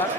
Αυτό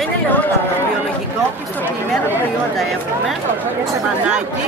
είναι ελαιόλαδο, βιολογικό, πιστοποιημένα προϊόντα έχουμε, σε μανάκι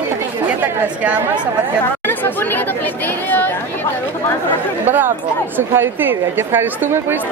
και τα κρασιά μας, απατιανό. Ένα σαπούνι για το πλυντήριο και για τα ρούχα. Μπράβο, συγχαρητήρια και ευχαριστούμε που είστε.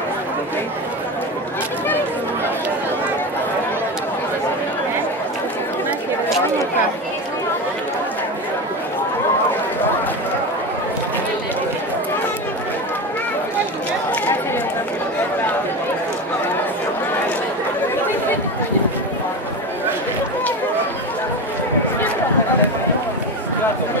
Πολύ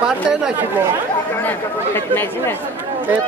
Πάρτε ένα χυμό. Πετιμέζι, ναι. Ε,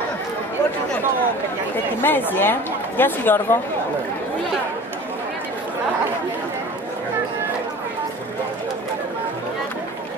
Πετιμέζι, ε. Γεια σου Γιώργο.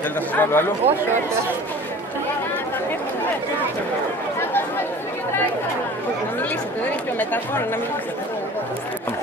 Θέλετε να σας βάλω άλλο;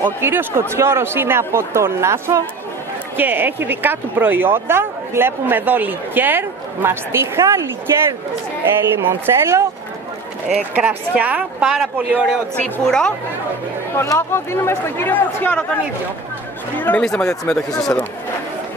Ο κύριος Κοτσιόρος είναι από τον Άσο και έχει δικά του προϊόντα. Βλέπουμε εδώ λικέρ, μαστίχα, λικέρ ε, λιμοντσέλο, ε, κρασιά, πάρα πολύ ωραίο τσίπουρο. Το λόγο δίνουμε στον κύριο Κοτσιόρο τον ίδιο. Μιλήστε μας για τη συμμετοχή σας εδώ.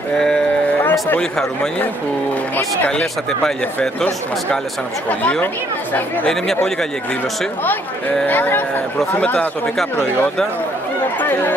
Ε, είμαστε πολύ χαρούμενοι που μας καλέσατε πάλι για φέτος, μας κάλεσαν από το σχολείο. Είναι μια πολύ καλή εκδήλωση. Ε, προωθούμε τα τοπικά προϊόντα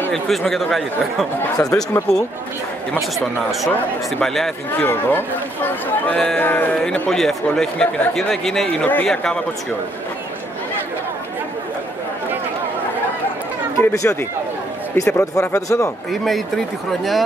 και ελπίζουμε για το καλύτερο. Σας βρίσκουμε πού; Είμαστε στον Άσο, στην παλιά Εθνική Οδό. Ε, είναι πολύ εύκολο, έχει μια πινακίδα και είναι η νοπία Κάβα Κοτσιόρη. Κύριε Μπισιώτη, είστε πρώτη φορά φέτος εδώ; Είμαι η τρίτη χρονιά,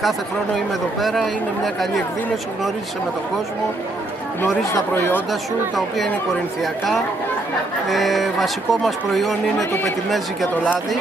κάθε χρόνο είμαι εδώ πέρα, είναι μια καλή εκδήλωση, γνωρίζεις με τον κόσμο, γνωρίζεις τα προϊόντα σου, τα οποία είναι κορινθιακά. Ε, βασικό μας προϊόν είναι το πετιμέζι και το λάδι,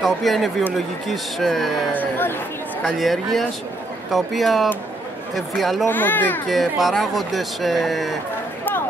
τα οποία είναι βιολογικής ε, καλλιέργειας, τα οποία ευβιαλώνονται και παράγονται σε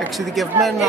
εξειδικευμένα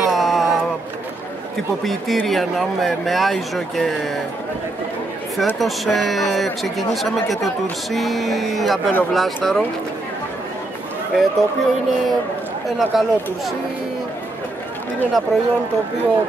τυποποιητήρια να με, με άιζο και φέτος ε, ξεκινήσαμε και το τουρσί αμπελοβλάσταρο ε, το οποίο είναι ένα καλό τουρσί είναι ένα προϊόν το οποίο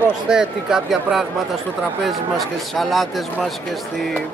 προσθέτει κάποια πράγματα στο τραπέζι μας και στις σαλάτες μας και στη...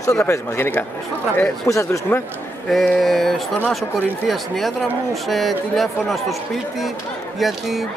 Στο τραπέζι μας γενικά. Στο τραπέζι. Ε, πού σας βρίσκουμε; ε, στον Άσο Κορινθία στην έδρα μου, σε τηλέφωνα στο σπίτι, γιατί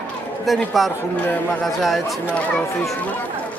δεν υπάρχουν ε, μαγαζά έτσι να προωθήσουμε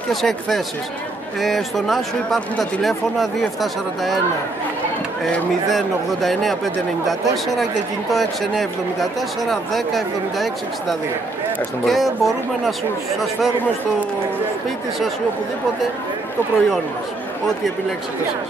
και σε εκθέσεις. Ε, στον Άσο υπάρχουν τα τηλέφωνα 2741 ε, 089 594 και κινητό 6974 10 76 62. Ευχαριστούμε Και πολύ. μπορούμε να σου, σας φέρουμε στο σπίτι σας ή οπουδήποτε το προϊόν μας, ό,τι επιλέξετε εσείς.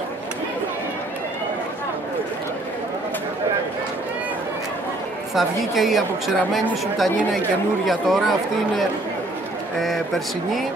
Θα βγει και η αποξηραμένη σουλτανίνα η καινούρια τώρα, αυτή είναι ε, περσινή,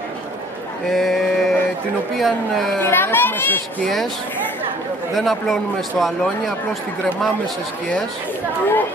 ε, την οποία ε, έχουμε σε σκιές, δεν απλώνουμε στο αλόνι, απλώς την κρεμάμε σε σκιές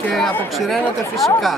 και αποξηραίνεται φυσικά.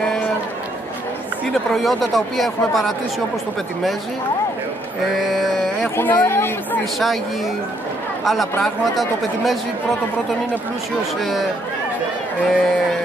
Ε, είναι προϊόντα τα οποία έχουμε παρατήσει όπως το πετιμέζι, ε, έχουν εισάγει άλλα πράγματα. Το πετιμέζι πρώτον πρώτον είναι πλούσιο σε ε,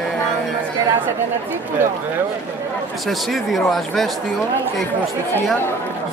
σε σίδηρο, ασβέστιο και ιχνοστοιχεία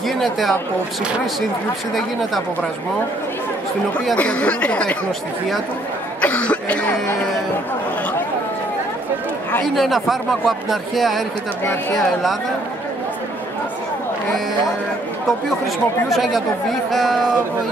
γίνεται από ψυχρή σύνθλιψη, δεν γίνεται από βρασμό, στην οποία διατηρούνται τα ιχνοστοιχεία του. Ε, είναι ένα φάρμακο από την αρχαία, έρχεται από την αρχαία Ελλάδα, ε, το οποίο χρησιμοποιούσαν για το βήχα,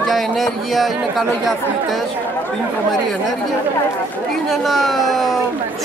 για ενέργεια, είναι καλό για αθλητές, είναι τρομερή ενέργεια. Είναι ένα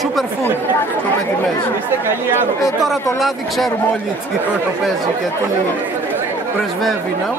super food το πετιμέζι. Ε, τώρα το λάδι ξέρουμε όλοι τι ρόλο παίζει και τι πρεσβεύει να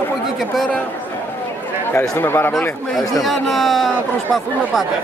Από εκεί και πέρα Ευχαριστούμε πάρα να πολύ. έχουμε Ευχαριστούμε. ιδέα να προσπαθούμε πάντα.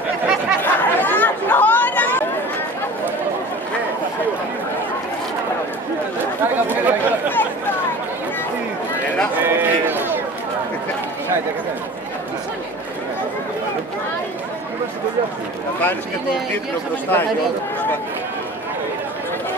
Πάρεις και τον τίτλο μπροστά.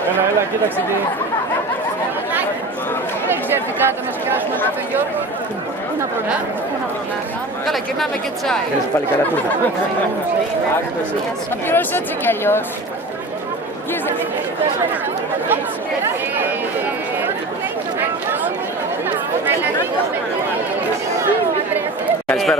Έλα, έλα, κοίταξε τι. Δεν ξέρει τι κάνετε να σκεράσουμε καφέ Γιώργο. Πού να προλάβει, πού να προλάβει. Καλά, κερνάμε και τσάι. Θέλεις πάλι καλά τούρτα. Θα πληρώσει έτσι κι αλλιώς.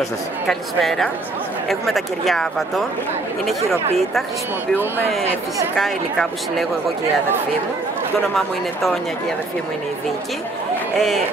Καλησπέρα σας. Καλησπέρα. Έχουμε τα κεριά άβατο. Είναι χειροποίητα. Χρησιμοποιούμε φυσικά υλικά που συλλέγω εγώ και η αδερφή μου. Το όνομά μου είναι Τόνια και η αδερφή μου είναι η Βίκη. Ε,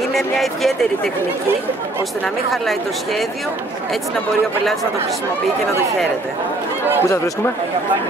είναι μια ιδιαίτερη τεχνική ώστε να μην χαλάει το σχέδιο, έτσι να μπορεί ο πελάτης να το χρησιμοποιεί και να το χαίρεται. Πού σας βρίσκουμε;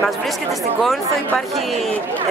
Μας βρίσκεται στην Κόρινθο, υπάρχει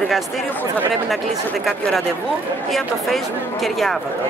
εργαστήριο που θα πρέπει να κλείσετε κάποιο ραντεβού ή από το facebook Κεριά Άβατο.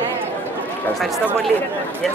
Ευχαριστώ πολύ. Γεια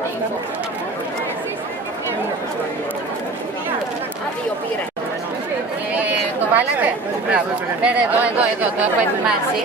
σας. Ε, το βάλατε. Μπράβο. Πέρα εδώ, εδώ, εδώ, το έχω ετοιμάσει.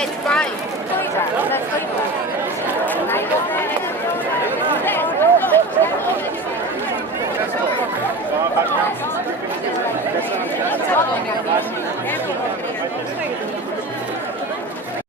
Έτσι πάει.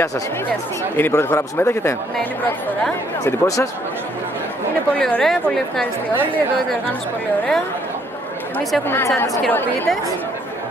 Γεια σας. Είναι η πρώτη φορά που συμμετέχετε; Ναι, είναι η πρώτη φορά. Σε εντυπώσεις σας; Είναι πολύ ωραία, πολύ ευχάριστη όλοι. Εδώ η διοργάνωση πολύ ωραία. Εμείς έχουμε τις άντρες χειροποίητες.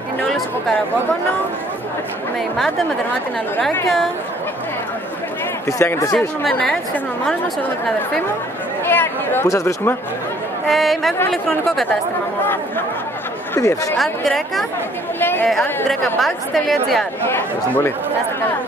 Είναι όλες από καραβόκονο, με ημάντα, με δερμάτινα λουράκια. Τις φτιάχνετε εσείς; Φτιάχνουμε, ναι, τις φτιάχνουμε μόνες μας, εγώ με την αδερφή μου. Πού σας βρίσκουμε; Ε, έχουμε ηλεκτρονικό κατάστημα μόνο. Τι διεύθυνση; artgreca, ε, artgrecabags.gr Ευχαριστούμε πολύ. Να είστε καλά.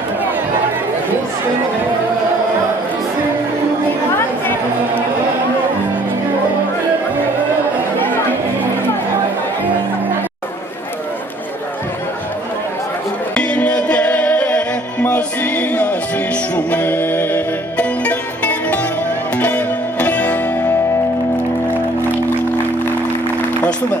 Ευχαριστούμε.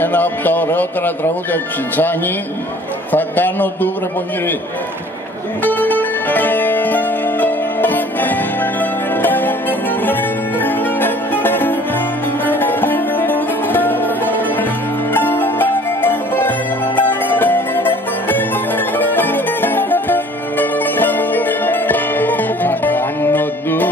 Ένα από τα ωραιότερα τραγούδια του Τσιτσάνη θα κάνω ντούβρε πονηρή.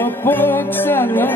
Άνθρωπο ξανά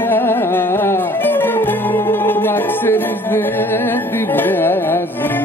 Να ξέρεις δεν τη βγάζει.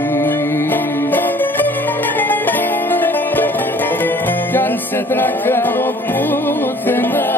Κι αν σε τρακάρω πουθενά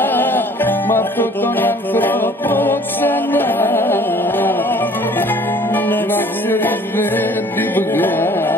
Μ' αυτό τον άνθρωπο ξανά. Να ξέρεις δεν τη βγάζει